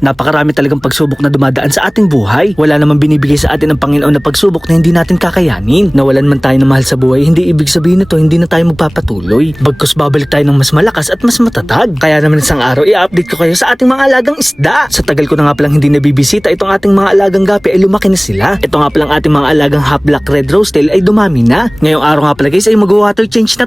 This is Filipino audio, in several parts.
Napakarami talagang pagsubok na dumadaan sa ating buhay. Wala namang binibigay sa atin ng Panginoon na pagsubok na hindi natin kakayanin. Nawalan man tayo ng mahal sa buhay, hindi ibig sabihin nito hindi na tayo magpapatuloy. Bagkus babalik tayo ng mas malakas at mas matatag. Kaya naman isang araw i-update ko kayo sa ating mga alagang isda. Sa tagal ko na nga palang hindi nabibisita itong ating mga alagang gapi ay lumaki na sila. Ito nga palang ating mga alagang half black red rose tail ay dumami na. Ngayong araw nga pala guys ay mag-water change na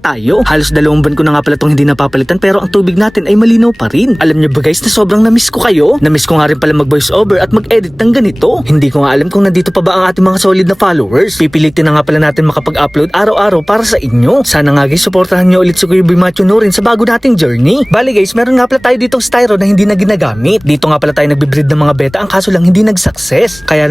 tayo. Halos dalawang buwan ko na nga pala itong hindi napapalitan pero ang tubig natin ay malinaw pa rin. Alam niyo ba guys na sobrang namiss ko kayo? Namiss ko nga rin pala mag voice over at mag-edit ng ganito. Hindi ko nga alam kung nandito pa ba ang ating mga solid na followers. Pipilitin na nga pala natin makapag-upload araw-araw para sa inyo. Sana nga guys suportahan niyo ulit si Kuya Boy Macho Nurin sa bago nating journey. Bali guys, meron nga pala tayo ditong styro na hindi na ginagamit. Dito nga pala tayo nagbe-breed ng mga beta, ang kaso lang hindi nag-success. Kaya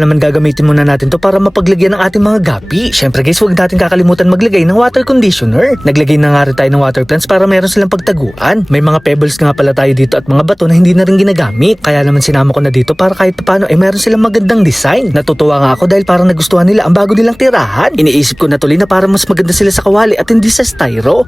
naman gagamitin muna natin to para mapaglagyan ng ating mga gapi. Syempre guys, huwag natin kakalimutan maglagay ng water conditioner. Naglagay na nga rin tayo ng water plants para meron silang pagtaguan. May mga pebbles nga pala tayo dito at mga bato na hindi na rin ginagamit. Kaya naman sinama ko na dito para kahit paano ay meron silang magandang design. Natutuwa nga ako dahil parang nagustuhan nila ang bago nilang tirahan. Iniisip ko na tuloy na para mas maganda sila sa kawali at hindi sa styro.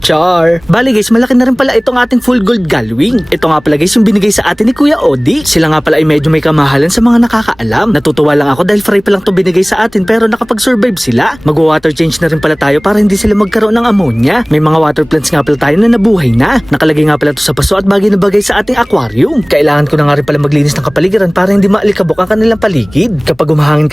Char. Bali guys, malaki na rin pala itong ating full gold galwing. Ito nga pala guys yung binigay sa atin ni Kuya Odi. Sila nga pala ay medyo may kamahalan sa mga nakakaalam. Natutuwa lang ako dahil free pa lang to binigay sa atin pero nakapag-survive sila. Mag-water change na rin pala tayo para hindi sila magkaroon ng ammonia. May mga water plants nga pala tayo na nabuhay na. Nakalagay nga pala to sa paso at bagay na bagay sa ating aquarium. Kailangan ko na nga rin pala maglinis ng kapaligiran para hindi maalikabok ang kanilang paligid. Kapag umahangin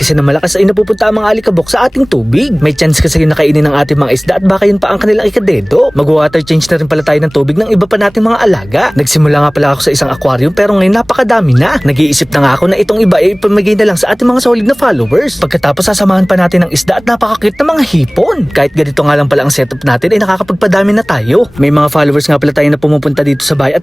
kasi na malakas ay napupunta ang mga alikabok sa ating tubig. May chance kasi yun nakainin ng ating mga isda at baka yun pa ang kanilang ikadedo. Mag-water change na rin pala tayo ng tubig ng iba pa nating mga alaga. Nagsimula nga pala ako sa isang aquarium pero ngayon napakadami na. Nag-iisip na nga ako na itong iba ay ipamigay na lang sa ating mga solid na followers. Pagkatapos sasamahan pa natin ng isda at napakakit na mga hipon. Kahit ganito nga lang pala ang setup natin ay nakakapagpadami na tayo. May mga followers nga pala tayo na pumupunta dito sa bahay at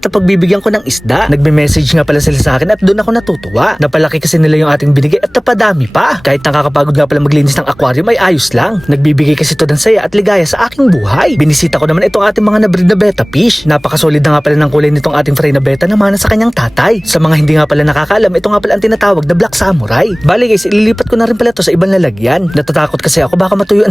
napagbibigyan ko ng isda. Nagme-message nga pala sila sa akin at doon ako natutuwa. Napalaki kasi nila yung ating binigay at napadami pa. Kahit nakakapagod nga pala maglinis ng aquarium ay ayos lang. Nagbibigay kasi to ng saya at ligaya sa aking buhay. Binisita ko naman itong ating mga nabreed na beta fish. Napakasolid na nga pala ng kulay nitong ating fry na beta na mana sa kanyang tatay. Sa mga hindi nga pala nakakaalam, ito nga pala ang tinatawag na black samurai. Bali guys, ililipat ko na rin pala to sa ibang lalagyan. Natatakot kasi ako baka matuyuan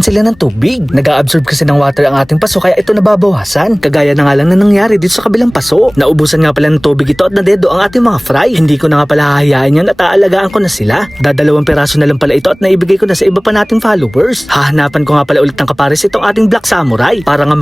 sila ng tubig. Nag-absorb kasi ng water ang ating paso kaya ito nababawasan. Kagaya na nga lang na nangyari dito sa kabilang paso. Naubusan nga pala ng tubig ito at nadedo ang ating mga fry. Hindi ko na nga pala hahayaan yan at aalagaan ko na sila. Dadalawang peraso na lang pala ito at naibigay ko na sa iba pa nating followers. Hahanapan ko nga pala ulit ng kapares itong ating black samurai para nga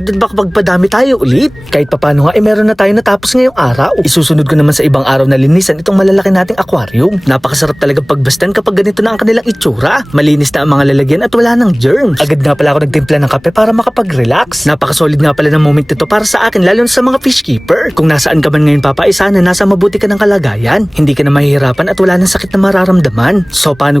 makapag-breed at makapagpadami tayo ulit. Kahit papano nga, eh meron na tayo natapos ngayong araw. Isusunod ko naman sa ibang araw na linisan itong malalaki nating aquarium. Napakasarap talaga pagbastan kapag ganito na ang kanilang itsura. Malinis na ang mga lalagyan at wala ng germs. Agad nga pala ako nagtimpla ng kape para makapag-relax. Napakasolid nga pala ng moment ito para sa akin lalo na sa mga fish keeper. Kung nasaan ka man ngayon papa, eh sana nasa mabuti ka ng kalagayan. Hindi ka na mahihirapan at wala ng sakit na mararamdaman. So paano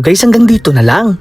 guys, hanggang dito na lang.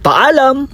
Paalam!